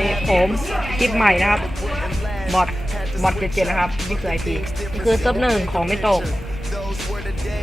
นี้ผมคลิปใหม่นะครับบอทบอทเจ็ดนะครับนี่คือไอพีนี่คือเซิร์ฟหนึ่งของไม่ตก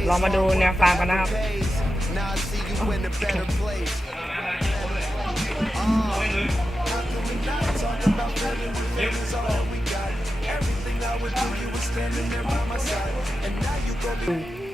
ลองมาดูแนวฟาร์มกันนะครับ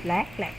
แหลกแหลก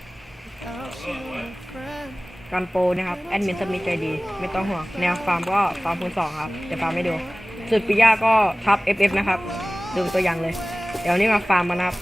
การโปรนะครับแอดมินสมิธใจดี ไม่ต้องห่วงแนวฟาร์มก็ฟาร์มคูณสองครับแต่ฟาร์มไม่ดูสุดปิยาก็ทับ FF นะครับ ดูตัวอย่างเลย เดี๋ยวนี้มาฟาร์มกันะครับ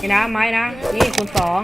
นี่นะไม้นะ นี่คูณสอง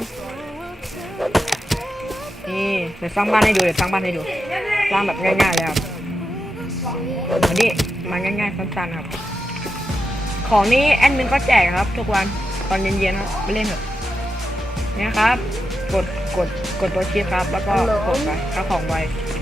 นี่เดี๋ยวสร้างบ้านให้ดูเดี๋ยวสร้างบ้านให้ดูสร้างแบบง่ายๆเลยครับวันนี้มาง่ายๆสั้นๆครับ ของนี้แอดมินก็แจกครับ ทุกวันตอนเย็นๆครับไปเล่นเถอะนี่ครับ กดกดกดตัวชีพครับ แล้วก็กดไปเข้าของไว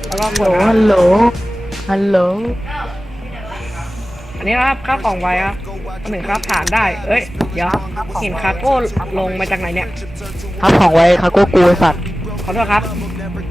แล้วก็กดนะครับฮัลโหลฮัลโหลอันนี้ครับข้าวของไวครับหนึ่งครับผ่านได้ เอ้ย เดี๋ยวเห็นคาโก้ลงมาจากไหนเนี่ยครับของไว้ครับก็กูไอ้สัตว์ขอโทษครับ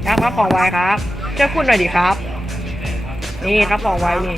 ครับครับของไวครับช่วยพูดหน่อยดิครับ นี่ครับของไวนี่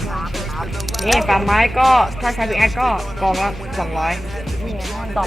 นี่ฟาร์มไม้ก็ถ้าใช้พิกแอคก็กองละสองร้อย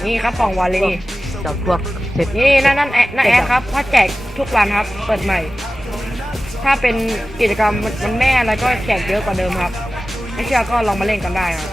นี่ครับของไวเลยนี่ จับพวกเสร็จนี่นั่นนั่นแอดนั่นแอดครับถ้าแจกทุกวันครับ เปิดใหม่ ถ้าเป็นกิจกรรมมันแม่อะไรก็แจกเยอะกว่าเดิมครับ ไม่เชื่อก็ลองมาเล่นกันได้ครับ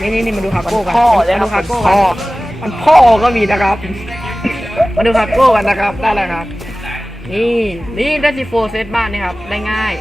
นี่นี่นี่มาดูคาโก้กันพ่อเลยมาครัดูบคาโก้พ่กัอนมันพ่อก็มีนะครับ มาดูคาโก้กันนะครับ ได้เลยครับ นี่นี่ได้ซีโฟเซตบ้านนี่ครับ ได้ง่าย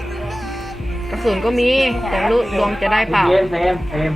กระสุนก็มีแต่ไม่รู้ดวงจะได้เปล่าเฟมเฟมเฟม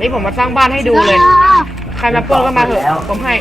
นี่ผมมาสร้างบ้านให้ดูเลย ใครมาปล้นก็มาเถอะผมให้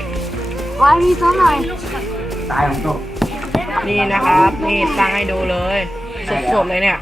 ไว้มีสักหน่อยตายของตกนี่นะครับ นี่สร้างให้ดูเลยสดๆเลยเนี่ย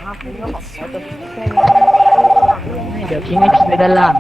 เดี๋ยวทิ้งให้พี่ไว้ด้านล่าง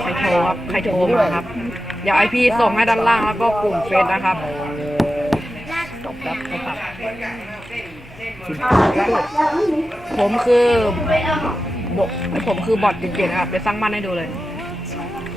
ใครโทรครับใครโทรมาครับเดี๋ยวไอพีส่งให้ด้านล่างแล้วก็กลุ่มเฟซนะครับจบแล้วครับผมคือบอผมคือบอทเก่งๆนะครับเดี๋ยวสร้างบ้านให้ดูเลย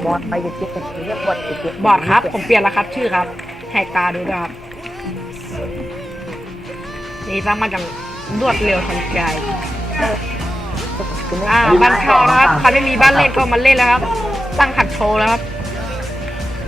บอดไปเด็ดเด็ดเรียกบอดเด็ดเด็ดบอทครับ ผมเปลี่ยนแล้วครับ ชื่อครับ แหกตาดูด้วยครับนี่สร้างบ้านอย่างรวดเร็วทันใจอ่าบ้านเช่านะครับใครไม่มีบ้านเล่นก็มาเล่นแล้วครับ ตั้งขัดโชว์แล้วครับ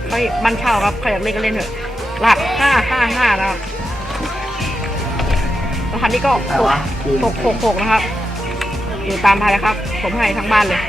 ใครบ้านเช่าครับใครอยากเล่นก็เล่นเถอะรหัสห้าห้าห้านะครับรหัสนี้ก็หกหกหกหกนะครับ อยู่ตามทันเลยครับ ผมให้ทั้งบ้านเลย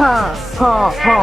ฮ่าฮ่าฮ่า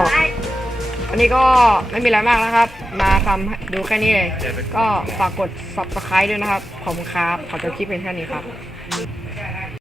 วันนี้ก็ไม่มีอะไรมากนะครับ มาทำดูแค่นี้เลย ก็ฝากกด subscribe ด้วยนะครับ ขอบคุณครับ ขอจบคลิปเพียงแค่นี้ครับ